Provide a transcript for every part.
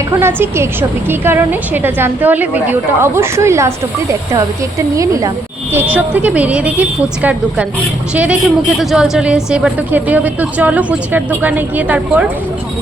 এখন আছি কেক শপে। কী কারণে? সেটা জানতে হলে ভিডিওটা অবশ্যই লাস্ট অব্দি দেখতে হবে। কেকটা নিয়ে নিলাম। কেক শপ থেকে বেরিয়ে দেখি ফুচকার দোকান। সে দেখে মুখে তো জল চলে এসেছে, এবার তো খেতে হবে। তো চলো ফুচকার দোকানে গিয়ে তারপর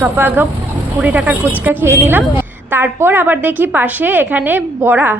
গপাগপ কুড়ি টাকার ফুচকা খেয়ে নিলাম। তারপর আবার দেখি পাশে এখানে বড়া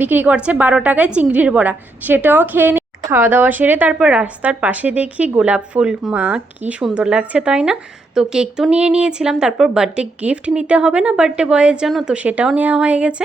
বিক্রি করছে, বারো টাকায় চিংড়ির বড়া। সেটাও খেয়ে নি খাওয়া দাওয়া সেরে তারপর রাস্তার পাশে দেখি গোলাপ ফুল। মা, কি সুন্দর লাগছে, তাই না? তো কেক তো নিয়ে নিয়েছিলাম তারপর বার্থডে গিফট নিতে হবে না বার্থডে বয়ের জন্য তো সেটাও নেওয়া হয়ে গেছে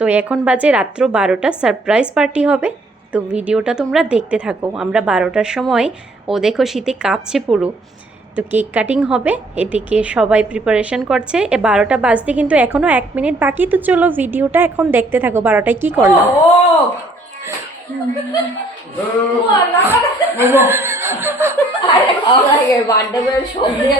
তো এখন বাজে রাত্র বারোটা সারপ্রাইজ পার্টি হবে তো ভিডিওটা তোমরা দেখতে থাকো আমরা বারোটার সময় ও দেখো শীতে কাঁপছে পুরো তো কেক কাটিং হবে এদিকে সবাই প্রিপারেশন করছে এ বারোটা বাজতে কিন্তু এখনও এক মিনিট বাকি তো চলো ভিডিওটা এখন দেখতে থাকো বারোটায় কী করলাম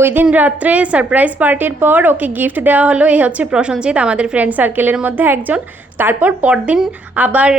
ওই দিন রাত্রে সারপ্রাইজ পার্টির পর ওকে গিফট দেওয়া হলো। এই হচ্ছে প্রসঞ্জিৎ, আমাদের ফ্রেন্ড সার্কেলের মধ্যে একজন। তারপর পরদিন আবার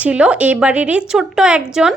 ছিল, এই বাড়িরই ছোট্ট একজন।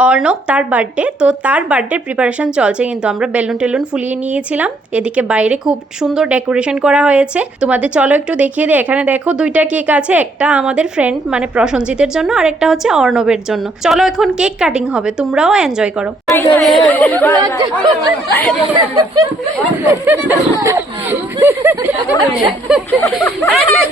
অর্ণব তার বার্থডে তো তার বার্থডে প্রিপারেশন চলছে কিন্তু আমরা বেলুন টেলুন ফুলিয়ে নিয়েছিলাম এদিকে বাইরে খুব সুন্দর ডেকোরেশন করা হয়েছে তোমাদের চলো একটু দেখিয়ে দিই এখানে দেখো দুইটা কেক আছে একটা আমাদের ফ্রেন্ড মানে প্রসঞ্জিতের জন্য আর একটা হচ্ছে অর্ণবের জন্য চলো এখন কেক কাটিং হবে তোমরাও এনজয় করো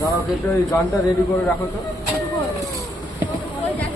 দাঁড়াও একটু ওই গানটা রেডি করে রাখো তো।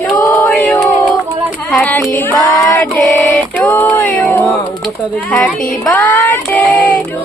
to you. Happy birthday to you. উপরটা দেখি Happy birthday to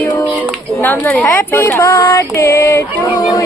you. Happy birthday to you.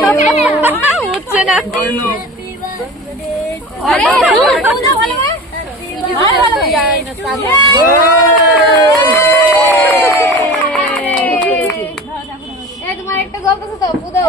হচ্ছে না তোমার একটা গল্প আছে তো বুদাও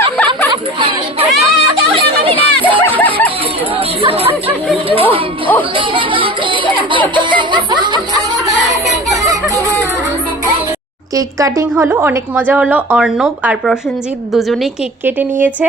কেক কাটিং হলো অনেক মজা হলো। অর্ণব আর প্রসেনজিৎ দুজনেই কেক কেটে নিয়েছে।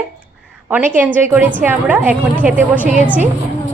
অনেক এনজয় করেছি আমরা। এখন খেতে বসে গেছি।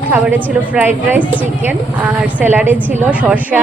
খাবারে ছিল ফ্রাইড রাইস চিকেন আর স্যালাডে ছিল শসা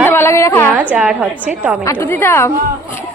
পেঁয়াজ আর হচ্ছে টমেটো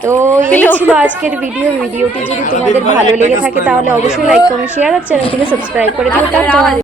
তো এই ছিল আজকের ভিডিও ভিডিওটি যদি তোমাদের ভালো লেগে থাকে তাহলে অবশ্যই লাইক কমেন্ট শেয়ার আর চ্যানেলটিকে সাবস্ক্রাইব করে দিও।